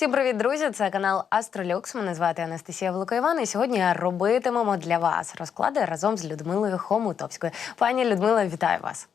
Всім привіт, друзі! Це канал Астролюкс. Мене звати Анастасія Великоїван. І сьогодні робитимемо для вас розклади разом з Людмилою Хомутовською. Пані Людмила, вітаю вас.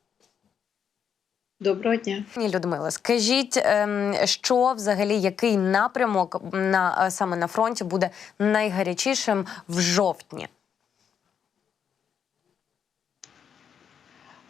Доброго дня. Пані Людмило, скажіть, ем, що взагалі який напрямок на е, саме на фронті буде найгарячішим в жовтні?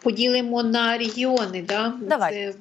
Поділимо на регіони, да? Давай. Це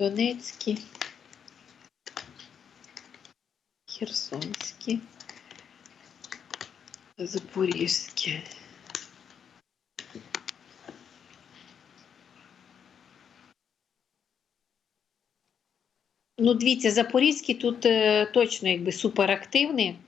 Донецькі, Херсонські, Запорізькі. Ну, дивіться, Запорізький тут е, точно якби суперактивний,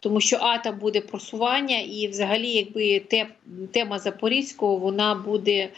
тому що АТА буде просування, і взагалі, якби те, тема Запорізького вона буде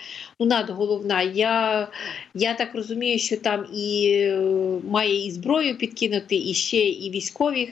ну, надголовна. Я, я так розумію, що там і е, має і зброю підкинути, і ще і військових.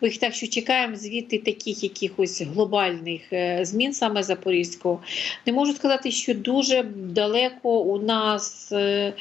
Ми так що чекаємо звідти таких якихось глобальних е, змін саме Запорізького. Не можу сказати, що дуже далеко у нас е,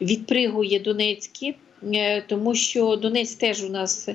відпригує Донецький. Е, Тому що Донець теж у нас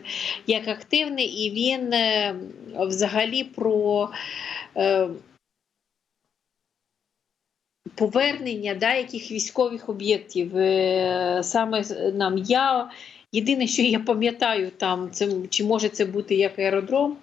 як активний, і він е, взагалі про е, повернення да, яких військових об'єктів. Саме нам я єдине, що я пам'ятаю там, це чи може це бути як аеродром.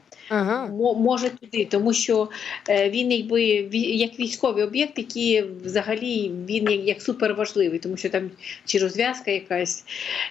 Мо- Може туди, тому що е, він якби як військовий об'єкт, який взагалі він як, суперважливий, тому що там чи розв'язка якась.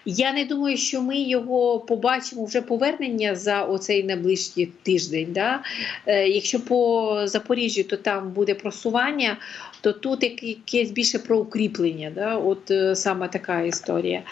Я не думаю, що ми його побачимо вже повернення за оцей найближчий тиждень. Да? Е, якщо по Запоріжжю, то там буде просування, то тут якесь більше про укріплення. Да? От е, саме така історія.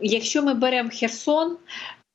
Якщо ми беремо Херсон,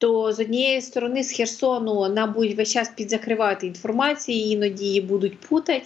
то з однієї сторони з Херсону нам весь час підзакривати інформацію, іноді її будуть путати.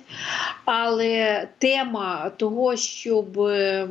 Але тема того, щоб е,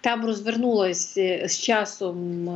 там розвернулась е, з часом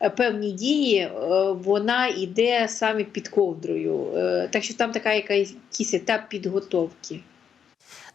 е, певні дії, е, вона йде саме під ковдрою. Так що там така якась етап підготовки.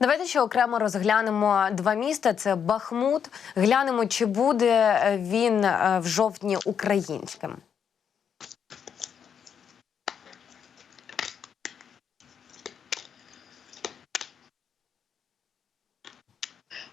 Давайте ще окремо розглянемо два міста: це Бахмут. Глянемо, чи буде він в жовтні українським.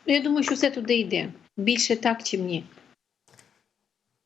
Ну, я думаю, що все туди йде. Більше так, чим ні.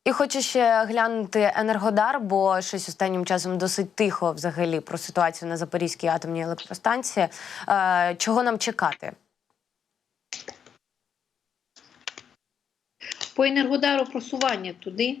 І хочу ще глянути Енергодар, бо щось останнім часом досить тихо взагалі про ситуацію на Запорізькій атомній електростанції. Е, чого нам чекати? по енергодару просування туди.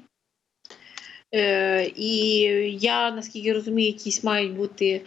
Е, і я, наскільки розумію, якісь мають бути.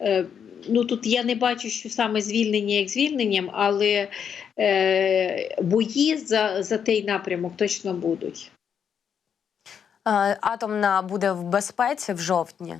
Е, ну тут я не бачу, що саме звільнення як звільненням, але е, бої за, за той напрямок точно будуть. Е, атомна буде в безпеці в жовтні.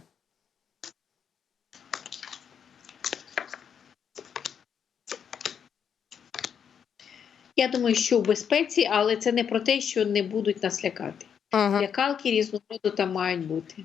Я думаю, що в безпеці, але це не про те, що не будуть нас лякати. Угу. Лякалки різного роду там мають бути.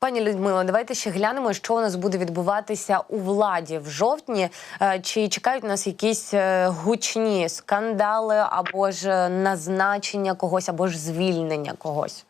Пані Людмило, давайте ще глянемо, що у нас буде відбуватися у владі в жовтні. Е, Чи чекають нас якісь е, гучні скандали або ж назначення когось, або ж звільнення когось?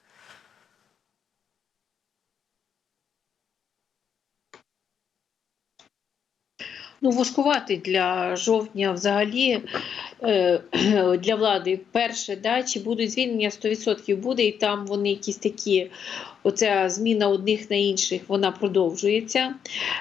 Ну, важкувати для жовтня взагалі е, для влади. Перше, да, чи будуть звільнення 100% буде, і там вони якісь такі, оця зміна одних на інших, вона продовжується.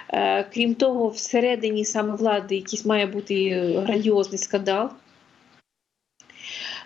Е, крім того, всередині саме влади якийсь має бути грандіозний скандал.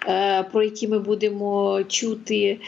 е, Про який ми будемо чути,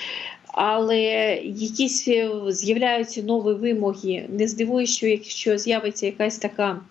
але якісь з'являються нові вимоги. Не здивуюсь, що якщо з'явиться якась така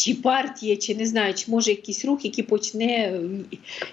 чи партія, чи не знаю, чи може якийсь рух, який почне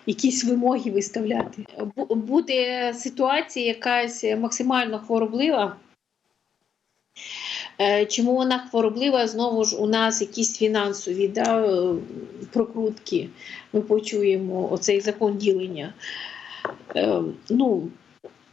якісь вимоги виставляти. Буде ситуація якась максимально хвороблива. Е, Чому вона хвороблива? Знову ж у нас якісь фінансові да, е, прокрутки. Ми почуємо оцей закон ділення. Е, Ну,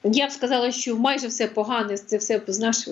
я б сказала, що майже все погане це все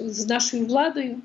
з нашою владою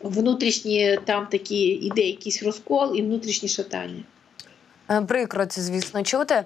внутрішні там такі іде якийсь розкол і внутрішні шатання. Е, Прикро це, звісно, чути.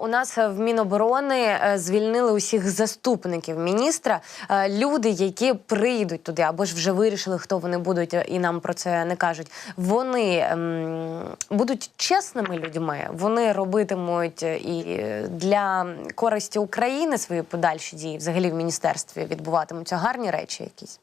У нас в Міноборони е, звільнили усіх заступників міністра. Е, Люди, які прийдуть туди, або ж вже вирішили, хто вони будуть, е, і нам про це не кажуть. Вони ем, будуть чесними людьми. Вони робитимуть е, і для користі України свої подальші дії, взагалі в міністерстві відбуватимуться гарні речі якісь.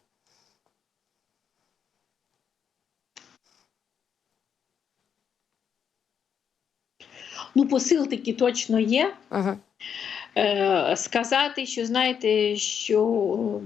Ну, посил таки точно є. Угу. Е, сказати, що знаєте, що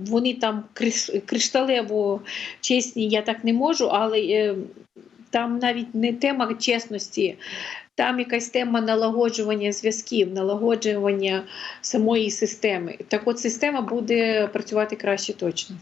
вони там кришталево чесні, я так не можу, але е, там навіть не тема чесності, там якась тема налагоджування зв'язків, налагоджування самої системи. Так от система буде працювати краще точно.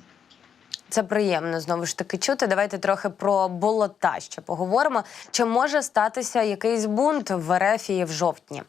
Це приємно знову ж таки чути. Давайте трохи про болота ще поговоримо. Чи може статися якийсь бунт в Ерефії в жовтні?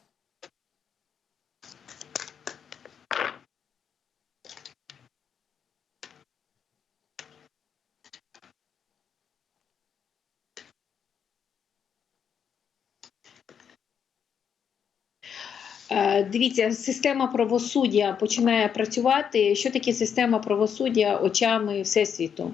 Дивіться, система правосуддя починає працювати. Що таке система правосуддя очами Всесвіту?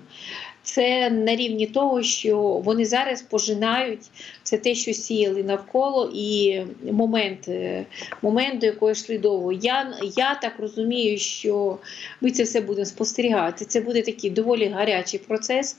Це на рівні того, що вони зараз пожинають все те, що сіяли навколо, і момент, е, момент до якого йшли довго. Я, я так розумію, що ми це все будемо спостерігати. Це буде такий доволі гарячий процес.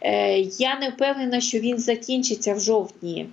Е, Я не впевнена, що він закінчиться в жовтні.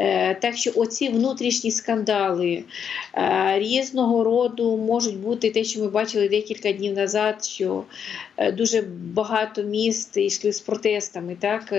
Е, Так що оці внутрішні скандали е, різного роду можуть бути те, що ми бачили декілька днів назад, що е, дуже багато міст йшли з протестами, так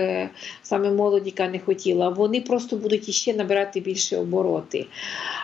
саме молодь, яка не хотіла. Вони просто будуть іще набирати більше обороти.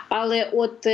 Але от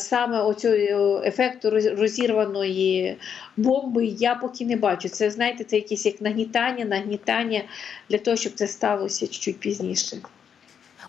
саме оцього ефекту розірваної бомби я поки не бачу. Це знаєте, це якесь як нагнітання, нагнітання для того, щоб це сталося чуть пізніше.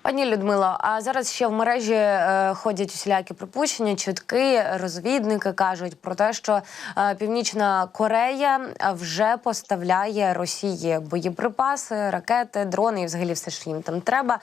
Пані Людмило, а зараз ще в мережі е, ходять усілякі припущення, чутки, розвідники кажуть про те, що е, Північна Корея е, вже поставляє Росії боєприпаси, ракети, дрони і взагалі все, що їм там треба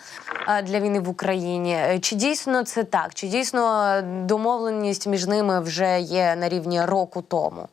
е, для війни в Україні. Е, Чи дійсно це так? Чи дійсно домовленість між ними вже є на рівні року тому?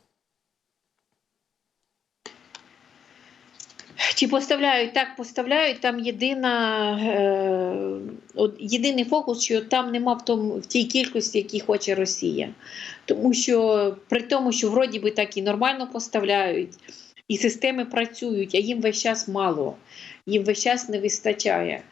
Чи поставляють так, поставляють. Там єдина е, єдиний фокус, що там нема в тому в тій кількості, які хоче Росія. Тому що при тому, що вроді би так і нормально поставляють, і системи працюють, а їм весь час мало, їм весь час не вистачає.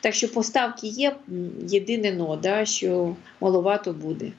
Так що поставки є єдине но, да, що маловато буде.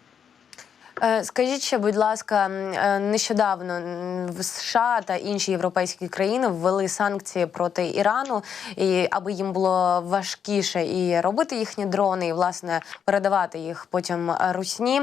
Е, Скажіть ще, будь ласка, е, нещодавно в США та інші європейські країни ввели санкції проти Ірану, і аби їм було важкіше і робити їхні дрони, і власне передавати їх потім е, русні.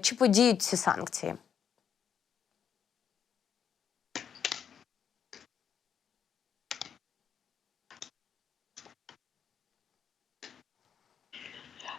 Чи подіють ці санкції?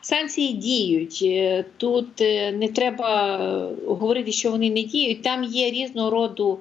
Санкції діють. Е, Тут е, не треба е, говорити, що вони не діють. Там є різного роду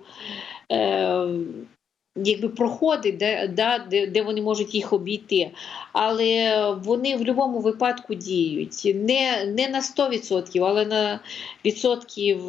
якби проходи, де, да, де, де вони можуть їх обійти. Але вони в будь-якому випадку діють. Не, не на 100%, але на відсотків.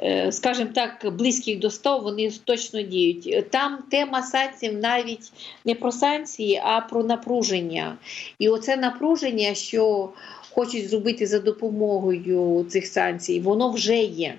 Е, Скажімо так, близьких до 100 вони точно діють. Там тема санкцій навіть не про санкції, а про напруження. І оце напруження, що хочуть зробити за допомогою цих санкцій, воно вже є.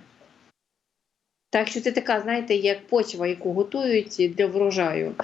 Так що це така, знаєте, як почва, яку готують для врожаю.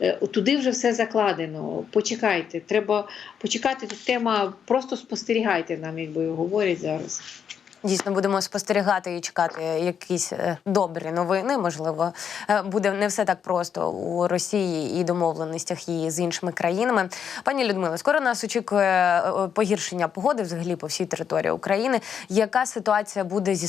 Е, Туди вже все закладено. Почекайте, треба почекати. Тут тема просто спостерігайте нам, якби говорять зараз. Дійсно, будемо спостерігати і чекати якісь е, добрі новини. Можливо, е, буде не все так просто у Росії і домовленостях її з іншими країнами. Пані Людмило, скоро нас очікує е, погіршення погоди взагалі по всій території України. Яка ситуація буде зі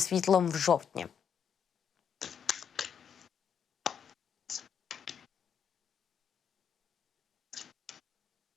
світлом в жовтні?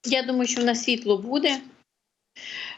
Я думаю, що в нас світло буде.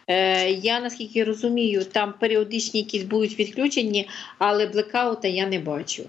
Е, Я наскільки розумію, там періодичні якісь будуть відключені, але блекаута я не бачу.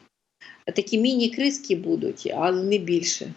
Такі міні-криски будуть, але не більше.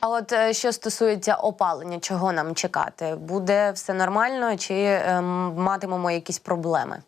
А от е, що стосується опалення, чого нам чекати? Буде все нормально чи ем, матимемо якісь проблеми?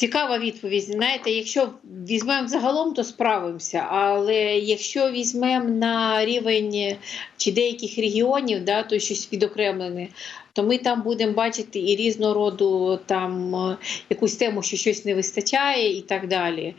Цікава відповідь. Знаєте, якщо візьмемо загалом, то справимося. Але якщо візьмемо на рівень чи деяких регіонів, да, то щось відокремлене, то ми там будемо бачити і різного роду там е, якусь тему, що щось не вистачає, і так далі.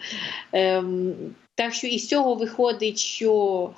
Ем, так що із цього виходить, що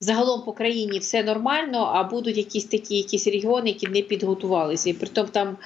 загалом по країні все нормально, а будуть якісь такі якісь регіони, які не підготувалися. І притом там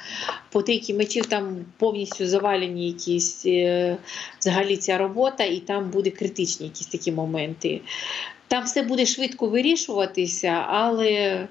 по тільки мечів там повністю завалені якісь е, взагалі ця робота, і там буде критичні якісь такі моменти. Там все буде швидко вирішуватися, але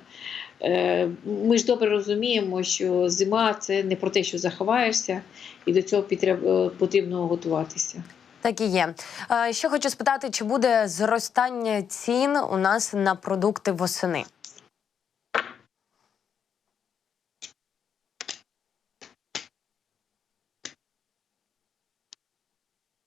е, ми ж добре розуміємо, що зима це не про те, що заховаєшся, і до цього е, потрібно готуватися. Так і є. Е, Ще хочу спитати, чи буде зростання цін у нас на продукти восени?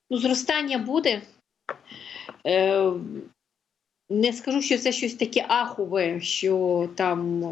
Ну, зростання буде. Е, не скажу, що це щось таке ахове, що там,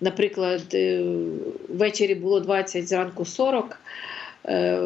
наприклад, е, ввечері було 20, зранку 40. Е,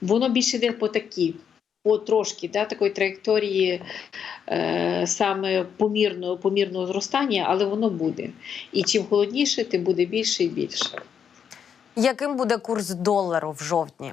воно більше йде по такій, по трошки да, такої траєкторії е, саме помірного, помірного зростання, але воно буде. І чим холодніше, тим буде більше і більше. Яким буде курс долару в жовтні?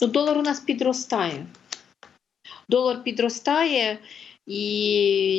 Ну, долар у нас підростає. Долар підростає, і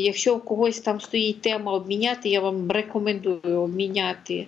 якщо у когось там стоїть тема обміняти, я вам рекомендую обміняти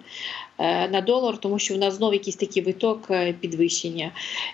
на долар, тому що в нас знову якийсь такий виток е, підвищення.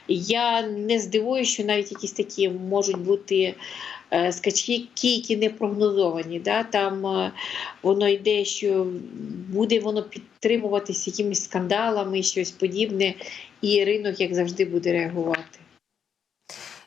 Я не здивуюся, що навіть якісь такі можуть бути е, скачки, які не прогнозовані. Да? Там е, воно йде, що буде воно підтримуватися якимись скандалами, щось подібне, і ринок, як завжди, буде реагувати.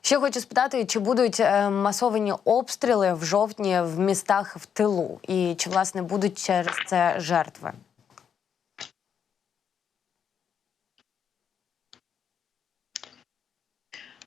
Ще хочу спитати, чи будуть е, масовані обстріли в жовтні в містах в тилу, і чи власне будуть через це жертви?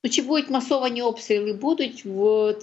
Ну, чи будуть масовані обстріли? Будуть.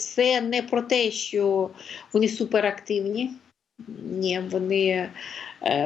Це не про те, що вони суперактивні. Ні, вони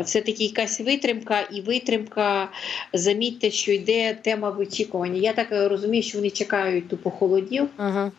все-таки якась витримка, і витримка, замітьте, що йде тема вичікування. Я так е, розумію, що вони чекають тупо холодів. Угу.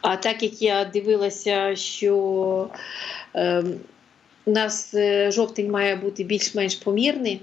А так як я дивилася, що е, у нас е, жовтень має бути більш-менш помірний.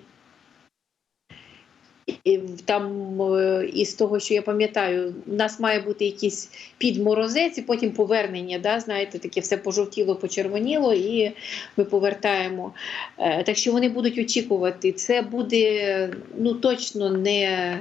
Там е, із того, що я пам'ятаю, у нас має бути якийсь підморозець і потім повернення. Да? Знаєте, таке все пожовтіло, почервоніло, і ми повертаємо. Е, Так що вони будуть очікувати. Це буде ну точно не,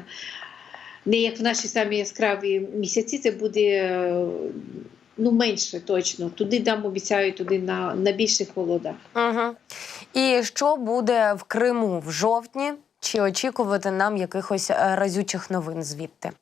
не як в наші самі яскраві місяці, це буде е, ну, менше точно. Туди нам обіцяють туди на, на більших холодах. Угу. І що буде в Криму в жовтні? Чи очікувати нам якихось е, разючих новин звідти?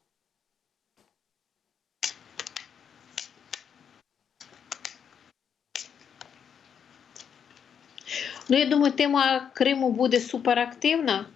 Ну, я думаю, тема Криму буде суперактивна.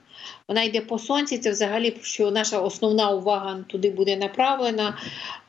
Вона йде по сонці. Це взагалі що наша основна увага туди буде направлена.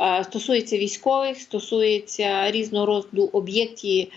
Е, Стосується військових, стосується різного роду об'єктів,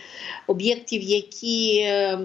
об'єктів, які е,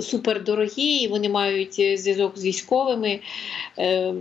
супердорогі, і вони мають е, зв'язок з військовими. Е,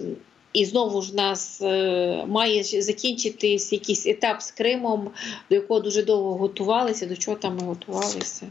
І знову ж нас е, має закінчитись якийсь етап з Кримом, до якого дуже довго готувалися. До чого там ми готувалися?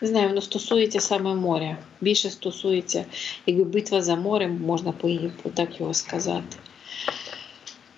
Не знаю, воно стосується саме моря. Більше стосується, якби битва за морем, можна так його сказати.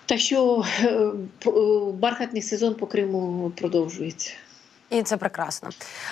Так що е, е, бархатний сезон по Криму продовжується. І це прекрасно.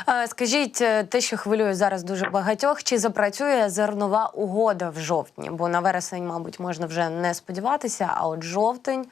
Е, Скажіть, те, що хвилює зараз дуже багатьох, чи запрацює зернова угода в жовтні? Бо на вересень, мабуть, можна вже не сподіватися, а от жовтень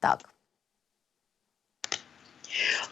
так.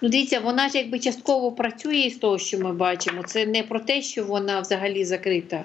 Ну, дивіться, вона ж якби частково працює з того, що ми бачимо. Це не про те, що вона взагалі закрита.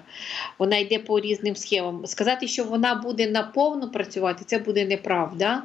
Вона йде по різним схемам. Сказати, що вона буде наповну працювати, це буде неправда.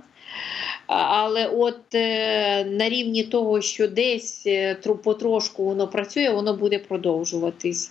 Але от е, на рівні того, що десь е, потрошку воно працює, воно буде продовжуватись.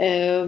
Е,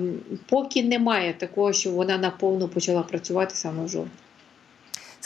поки немає такого, що вона наповну почала працювати саме в жовтні.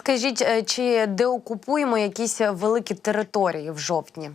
Скажіть, е, чи деокупуємо якісь великі території в жовтні?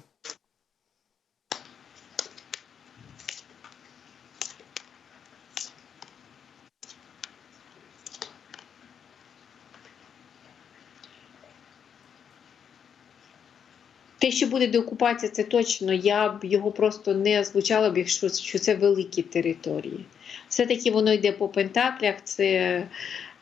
Те, що буде деокупація, це точно. Я б його просто не озвучала б, якщо що це великі території. Все-таки воно йде по пентаклях, це е,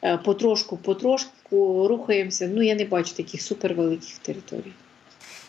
потрошку-потрошку рухаємося. Ну, я не бачу таких супервеликих територій.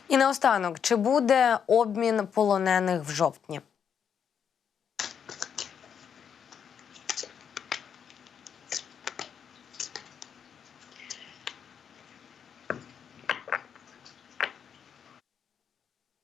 І наостанок, чи буде обмін полонених в жовтні?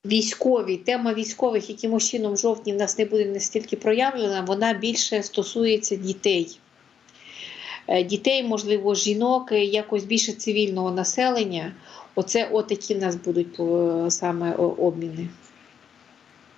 Військові, тема військових, якимось чином в жовтні в нас не буде настільки проявлена, вона більше стосується дітей. Е, Дітей, можливо, жінок, е, якось більше цивільного населення. Оце отакі в нас будуть е, саме обміни.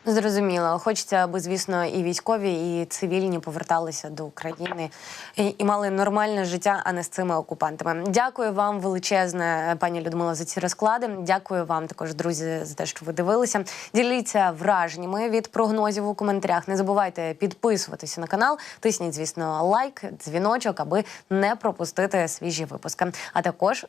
Зрозуміло. Хочеться, аби, звісно, і військові, і цивільні поверталися до України і, і мали нормальне життя, а не з цими окупантами. Дякую вам величезне, пані Людмила, за ці розклади. Дякую вам також, друзі, за те, що ви дивилися. Діліться враженнями від прогнозів у коментарях. Не забувайте підписуватися на канал. Тисніть, звісно, лайк, дзвіночок, аби не пропустити свіжі випуски. А також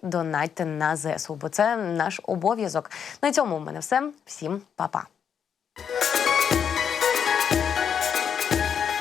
донатьте на ЗСУ, бо це наш обов'язок. На цьому в мене все. Всім па-па. Thank you.